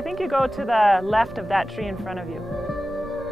think you go to the left of that tree in front of you.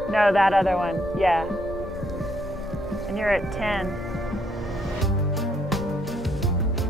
No, that other one, yeah. And you're at 10.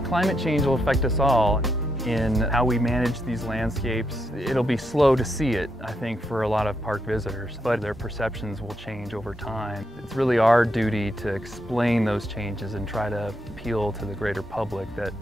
Climate change will affect us all in how we manage these landscapes. It'll be slow to see it, I think, for a lot of park visitors, but their perceptions will change over time. It's really our duty to explain those changes and try to appeal to the greater public that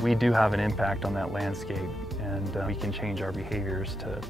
we do have an impact on that landscape and uh, we can change our behaviors to,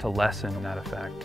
to lessen that effect.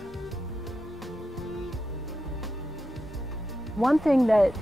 One thing that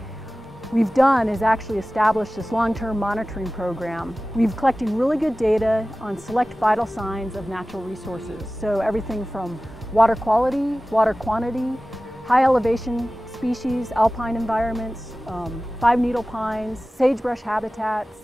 we've done is actually establish this long-term monitoring program. We've collected really good data on select vital signs of natural resources. So everything from water quality, water quantity, high elevation species, alpine environments, um, five needle pines, sagebrush habitats,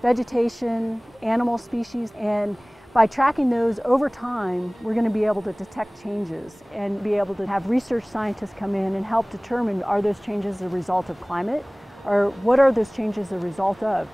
vegetation, animal species, and by tracking those over time, we're going to be able to detect changes and be able to have research scientists come in and help determine are those changes a result of climate or what are those changes a result of?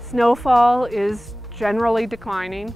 Snowfall is generally declining.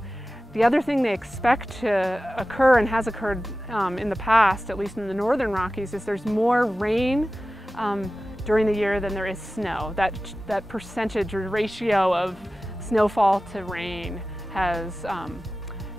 The other thing they expect to occur and has occurred um, in the past, at least in the northern Rockies, is there's more rain um, during the year than there is snow. That, that percentage or ratio of snowfall to rain has um,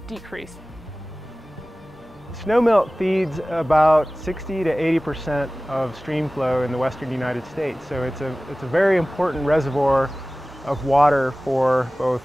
decreased. Snowmelt feeds about 60 to 80% of stream flow in the western United States. So it's a, it's a very important reservoir of water for both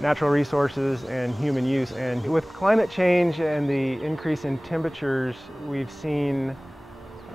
natural resources and human use. And with climate change and the increase in temperatures, we've seen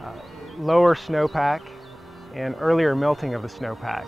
uh, lower snowpack and earlier melting of the snowpack.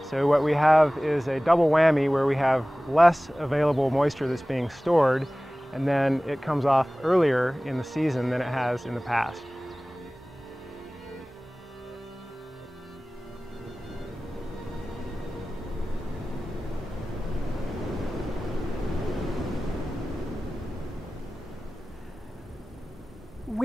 So what we have is a double whammy where we have less available moisture that's being stored and then it comes off earlier in the season than it has in the past.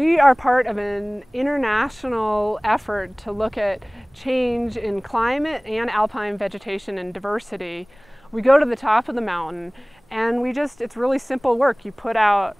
We are part of an international effort to look at change in climate and alpine vegetation and diversity. We go to the top of the mountain and we just, it's really simple work. You put out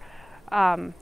um,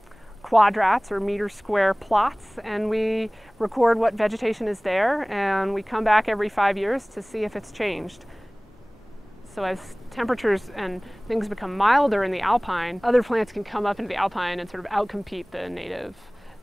quadrats or meter square plots and we record what vegetation is there and we come back every five years to see if it's changed. So as temperatures and things become milder in the alpine, other plants can come up into the alpine and sort of outcompete the native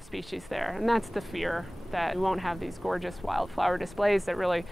species there. And that's the fear that we won't have these gorgeous wildflower displays that really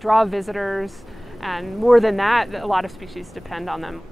draw visitors. And more than that, a lot of species depend on them.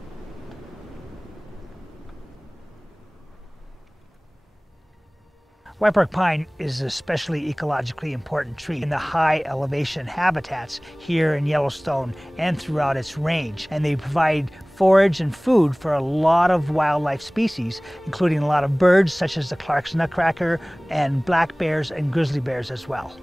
Whitebark pine is an especially ecologically important tree in the high elevation habitats here in Yellowstone and throughout its range. And they provide forage and food for a lot of wildlife species, including a lot of birds such as the Clark's nutcracker and black bears and grizzly bears as well.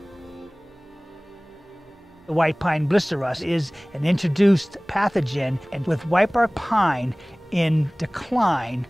The white pine blister rust is an introduced pathogen and with whitebark pine in decline,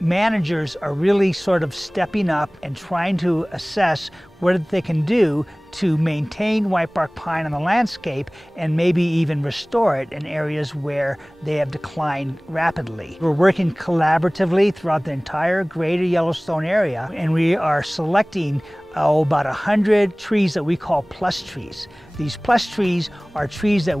managers are really sort of stepping up and trying to assess what they can do to maintain whitebark pine on the landscape and maybe even restore it in areas where they have declined rapidly. We're working collaboratively throughout the entire greater Yellowstone area and we are selecting oh, about 100 trees that we call plus trees. These plus trees are trees that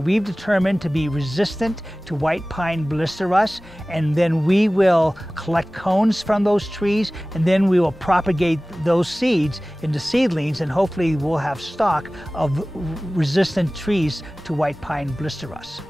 we've determined to be resistant to white pine blister rust, and then we will collect cones from those trees, and then we will propagate those seeds into seedlings, and hopefully we'll have stock of resistant trees to white pine blister rust.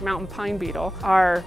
mountain pine beetle are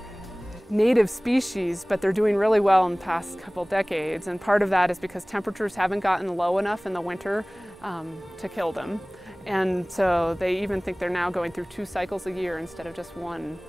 native species, but they're doing really well in the past couple decades. And part of that is because temperatures haven't gotten low enough in the winter um, to kill them. And so they even think they're now going through two cycles a year instead of just one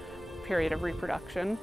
period of reproduction.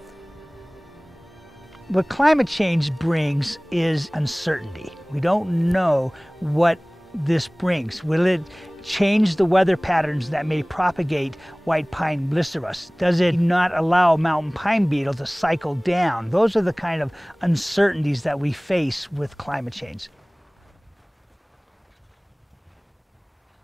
What climate change brings is uncertainty. We don't know what this brings? Will it change the weather patterns that may propagate white pine blister rust? Does it not allow mountain pine beetle to cycle down? Those are the kind of uncertainties that we face with climate change.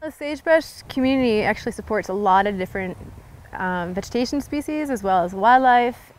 The sagebrush community actually supports a lot of different um, vegetation species as well as wildlife.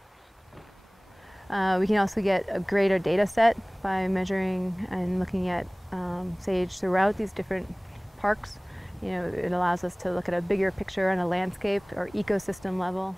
Uh, we can also get a greater data set by measuring and looking at um, sage throughout these different parks. You know, it allows us to look at a bigger picture on a landscape or ecosystem level.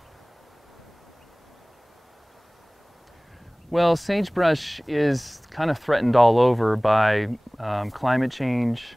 Well, sagebrush is kind of threatened all over by um, climate change,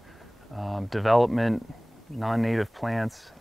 um, development, non-native plants.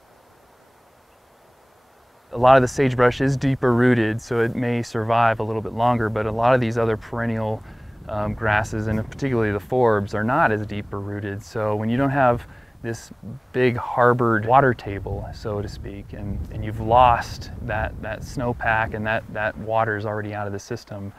A lot of the sagebrush is deeper rooted, so it may survive a little bit longer, but a lot of these other perennial um, grasses, and particularly the forbs, are not as deeper rooted. So when you don't have this big harbored water table, so to speak, and, and you've lost that, that snowpack and that, that water is already out of the system,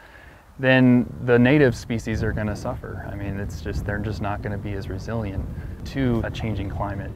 then the native species are going to suffer. I mean, it's just, they're just not going to be as resilient to a changing climate.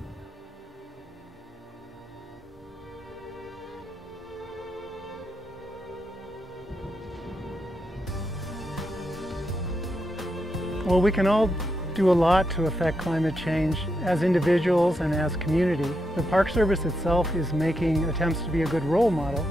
Well, we can all do a lot to affect climate change as individuals and as community. The Park Service itself is making attempts to be a good role model.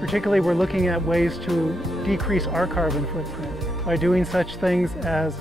Particularly, we're looking at ways to decrease our carbon footprint by doing such things as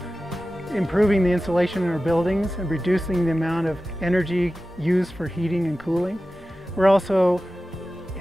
improving the insulation in our buildings and reducing the amount of energy used for heating and cooling. We're also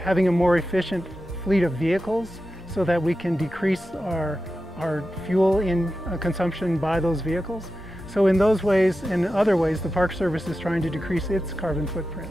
having a more efficient fleet of vehicles so that we can decrease our, our fuel in uh, consumption by those vehicles. So in those ways and other ways, the Park Service is trying to decrease its carbon footprint.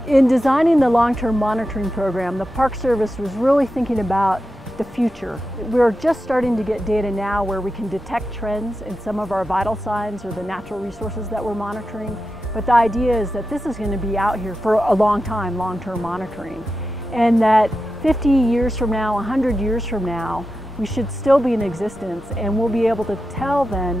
In designing the long-term monitoring program, the Park Service was really thinking about the future. We're just starting to get data now where we can detect trends in some of our vital signs or the natural resources that we're monitoring. But the idea is that this is going to be out here for a long time, long-term monitoring. And that 50 years from now, 100 years from now, we should still be in existence and we'll be able to tell then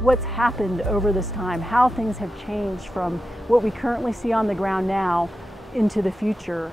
what's happened over this time, how things have changed from what we currently see on the ground now into the future